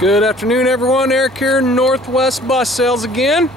Good afternoon, everyone. Eric here, Northwest Bus Sales again.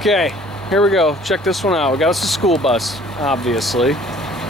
Okay, here we go. Check this one out. We got us a school bus, obviously.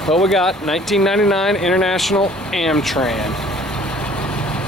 But we got 1999 International Amtran.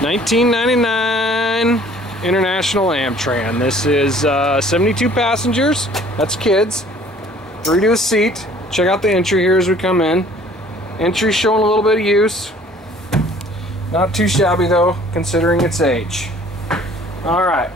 1999 International Amtran. This is uh, 72 passengers. That's kids. Three to a seat. Check out the entry here as we come in. Entry showing a little bit of use. Not too shabby though, considering its age. All right,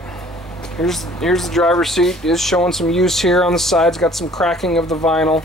here's here's the driver's seat. It is showing some use here on the sides. Got some cracking of the vinyl.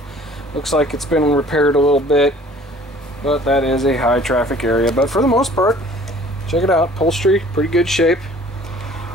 Looks like it's been repaired a little bit, but that is a high traffic area. But for the most part, check it out. Upholstery, pretty good shape.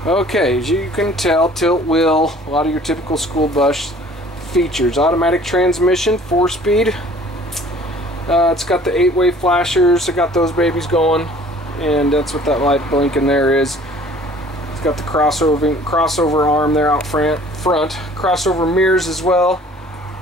Okay, as you can tell, tilt wheel, a lot of your typical school bus features. Automatic transmission, four speed. Uh, it's got the eight-way flashers. I got those babies going, and that's what that light blinking there is. It's got the crossover crossover arm there out front. Front crossover mirrors as well.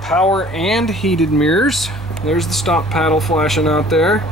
Power and heated mirrors. There's the stop paddle flashing out there.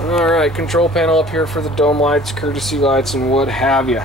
All right, control panel up here for the dome lights, courtesy lights, and what have you.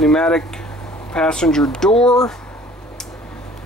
Pneumatic passenger door.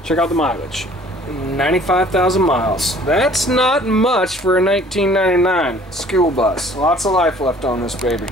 Check out the mileage. 95,000 miles. That's not much for a 1999 school bus. Lots of life left on this baby.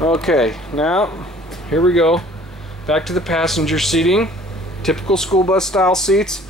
Okay, now here we go. Back to the passenger seating. Typical school bus style seats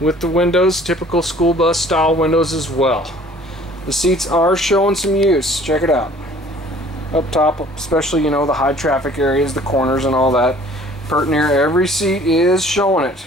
with the windows, typical school bus style windows as well. The seats are showing some use. Check it out. Up top, especially, you know, the high traffic areas, the corners and all that. Pert near every seat is showing it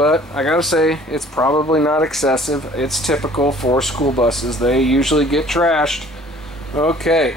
but I gotta say it's probably not excessive. It's typical for school buses. They usually get trashed. Okay.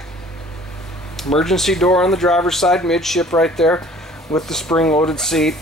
Emergency door on the driver's side midship right there with the spring loaded seat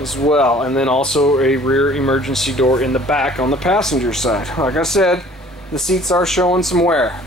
as well. And then also a rear emergency door in the back on the passenger side. Like I said the seats are showing some wear.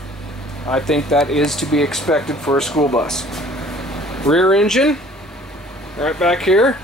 I think that is to be expected for a school bus. Rear engine right back here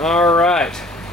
all right,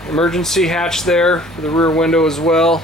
emergency hatch there for the rear window as well.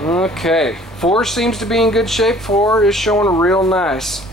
Okay, four seems to be in good shape. Four is showing real nice.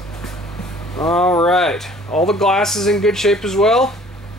All right, all the glass is in good shape as well.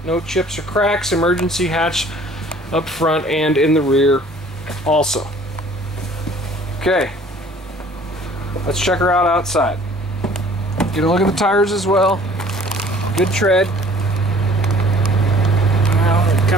No chips or cracks. Emergency hatch up front and in the rear also. Okay, let's check her out outside. Get a look at the tires as well. Good tread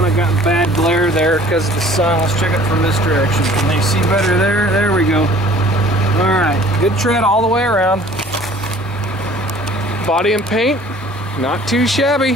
of got bad glare there because of the sun. Let's check it from this direction. Can they see better there? There we go. All right, good tread all the way around. Body and paint, not too shabby.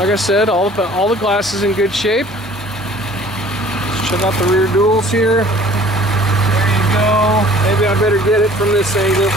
Like I said, all the, all the glass is in good shape. Let's check out the rear duals here. There you go. Maybe I better get it from this angle.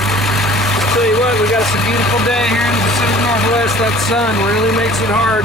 Tell you what, we got us a beautiful day here in the Pacific Northwest. That sun really makes it hard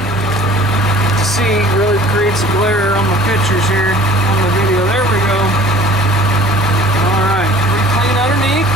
see really creates a glare on the pictures here on the video. There we go. All right, pretty clean underneath.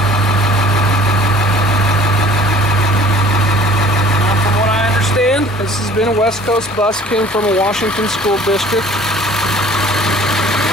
Now from what I understand, this has been a West Coast bus, came from a Washington school district.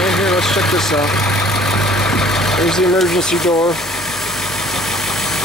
And here, let's check this out. There's the emergency door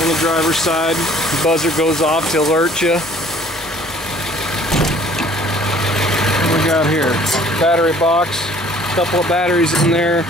on the driver's side. The buzzer goes off to alert you. Got here? Battery box, couple of batteries in there.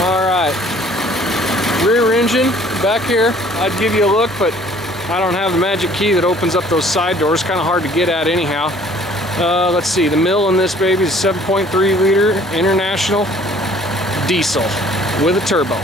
All right, rear engine back here. I'd give you a look, but I don't have the magic key that opens up those side doors. Kind of hard to get at anyhow. Uh, let's see, the mill in this baby is 7.3 liter international diesel with a turbo.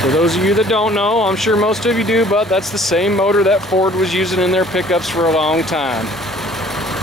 For those of you that don't know, I'm sure most of you do, but that's the same motor that Ford was using in their pickups for a long time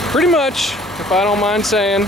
pretty much, if I don't mind saying,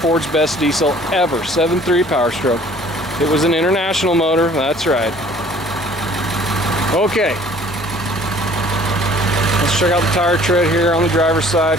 Ford's best diesel ever. 7.3 Power Stroke. It was an international motor, that's right. Okay. Let's check out the tire tread here on the driver's side.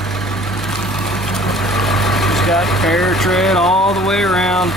It's got fair tread all the way around.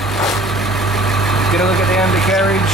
Get a look at the undercarriage.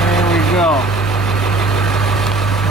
There we go.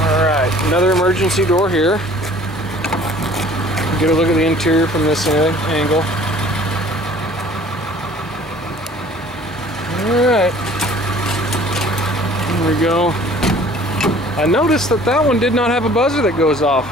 All right, another emergency door here. Get a look at the interior from this angle. Alright. we go. I noticed that that one did not have a buzzer that goes off.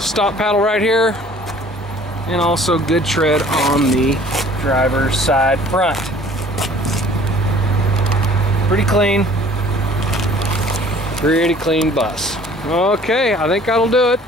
Stop paddle right here. And also good tread on the driver's side front. Pretty clean. Pretty clean bus. Okay, I think that'll do it.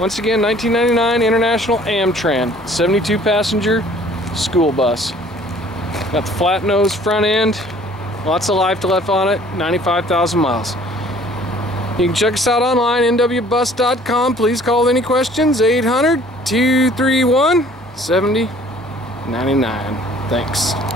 Once again, 1999 International Amtran, 72 passenger school bus. Got the flat nose front end, lots of life left on it, 95,000 miles. You can check us out online, nwbus.com. Please call any questions, 800 231 7099. Thanks.